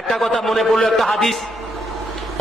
একটা কথা মনে পড়ল একটা হাদিস।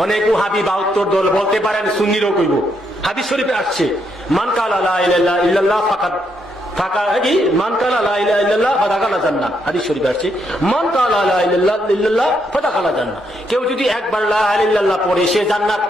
অনেক হাবি বাহাত্তর দল বলতে পারেন, সুন্নিরও কইব। হাদিস শরীফে আসছে, মান কাল আল্লাহ ইলাল্লাহ ইল্লাল্লাহ ফাকাত ফাকা কি? কাল আলা ইলাহা ইল্লাল্লাহ ফাদাকালা জান্নাহ। হাদিস শরীফ আসছে কেউ যদি একবার লা ইলাহা পড়ে, সে জান্নাত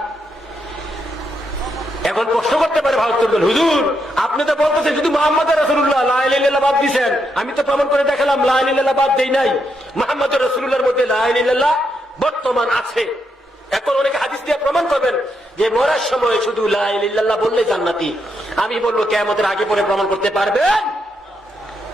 এখন প্রশ্ন করতে পারে ভারতের দল, হুজুর, আপনি তো বলতেছেন শুধু মোহাম্মদ রসুল্লাহ লাইল্লাহ বাদ দিছেন। আমি তো প্রমাণ করে দেখালাম লাইল্লাহ বাদ দেই নাই। মোহাম্মদ রসুল্লাহর মধ্যে লাইল্লাহ বর্তমান আছে। এখন অনেকে হাদিস দিয়ে প্রমাণ করবেন যে মরার সময় শুধু লাইল্লাহ বললে জান্নাতি। আমি বলব কেমতের আগে পরে প্রমাণ করতে পারবেন?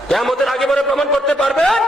কেমতের আগে পরে প্রমাণ করতে পারবেন?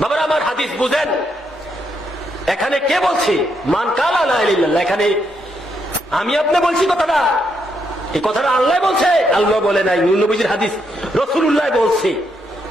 বাবার, আমার হাদিস বুঝেন। এখানে কে বলছে? মান কালা লাইল্লাহ এখানে আমি আপনি বলছি কথাটা। এই কথাটা আল্লাহ বলছে। আল্লাহ বলে নাই নবীজির হাদিস। রসুল্লাহ বলছে,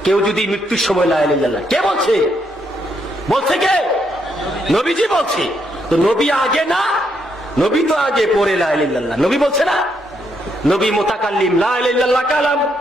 কেউ যদি মৃত্যুর সময় লা ইলাহা কে বলছে? বলছে কে? নবীজি বলছে। তো নবী আগে না? নবী তো আগে পরে লা ইলাহা নবী বলছে না? নবী মোতাকাল্লিম, লা ইলাহা ইল্লাল্লাহ কালাম।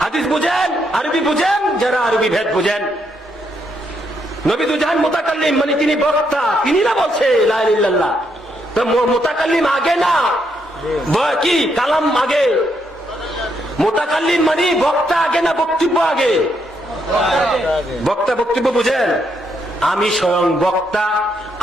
হাদিস বুঝেন, আরবি বুঝেন, যারা আরবি ভেদ বুঝেন। নবী দুজান মোতাকাল্লিম মানে তিনি বক্তা। তিনি না বলছে লা মোতাকাল্লিম আগে না? কি? কালাম আগে? মোতাকাল্লিম মানে বক্তা আগে না বক্তব্য আগে? বক্তা বক্তব্য বুঝেন? আমি স্বয়ং বক্তা,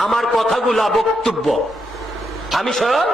আমার কথাগুলা বক্তব্য। আমি স্বয়ং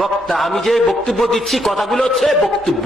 বক্তা, আমি যে বক্তব্য দিচ্ছি, কথাগুলো হচ্ছে বক্তব্য।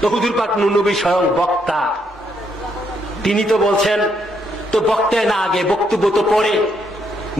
তো হুজুর পাক নবী স্বয়ং বক্তা। তিনি তো বলছেন, তো বক্তায় না আগে বক্তব্য তো পরে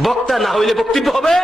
বক্তা না হইলে বক্তব্য হবে?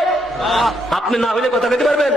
আপনি না হইলে কথা বলতে পারবেন?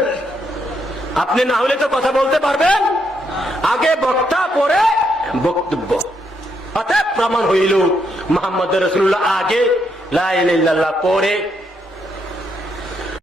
আপনি না হইলে তো কথা বলতে পারবেন? আগে বক্তা পরে বক্তব্য। অতএব প্রমাণ হইল, মোহাম্মদ রসুল্লাহ আগে লাইল্লাহ পরে